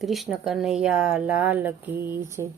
કૃષ્ણ કનૈયા લાલ કી છે.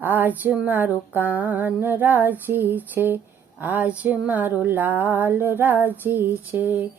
આજ મારો કાન રાજી છે, આજ મારો લાલ રાજી છે.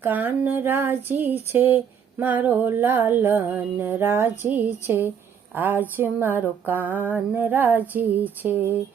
કાન રાજી છે, મારો લાલન રાજી છે, આજ મારો કાન રાજી છે.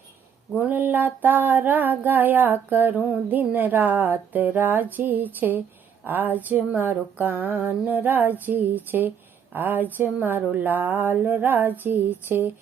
ગુણલા તારા ગાયા કરું દિન રાત રાજી છે, આજ મારો કાન રાજી છે આજ મારો લાલ રાજી છે,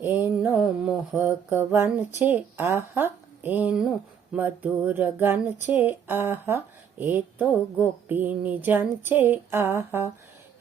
એનો મોહક વન છે, આહા, એનું મધુર ગન છે, આહા, એ તો ગોપીની જન છે, આહા.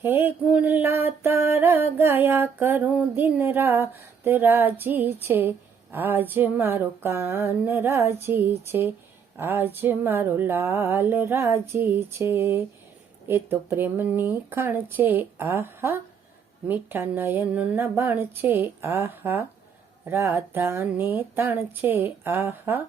હે ગુણલા તારા ગાયા કરું દિન રાત રાજી છે, આજ મારો કાન રાજી છે, આજ મારો લાલ રાજી છે. એ તો પ્રેમની ખાણ છે, આહા, મીઠા નયનના બાણ છે, આહા, રાધાને તાણ છે, આહા,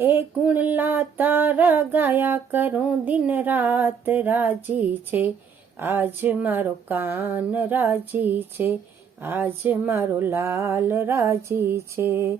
એ ગુણલા તારા ગાયા કરું દિન રાત રાજી છે, આજ મારો કાન રાજી છે, આજ મારો લાલ રાજી છે,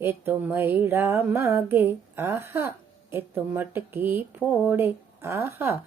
એ તો મૈડા માગે, આહા, એ તો મટકી ફોડે, આહા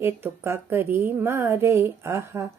એ તો કાકરી મારે, આહા.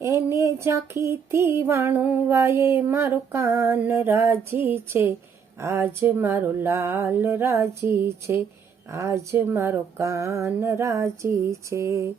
એને ઝાંખીથી વાણું વાયે મારો કાન રાજી છે. આજ મારો લાલ રાજી છે. આજ મારો કાન રાજી છે.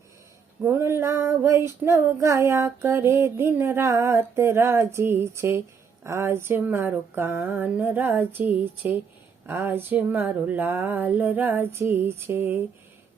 ગુણલા વૈષ્ણવ ગાયા કરે, દિન રાત રાજી છે. આજ મારો કાન રાજી છે. આજ મારો લાલ રાજી છે.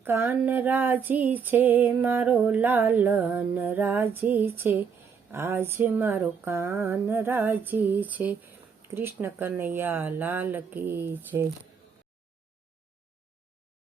કાન રાજી છે, મારો લાલન રાજી છે. આજ મારો કાન રાજી છે. કૃષ્ણ કનૈયા લાલ કી જય.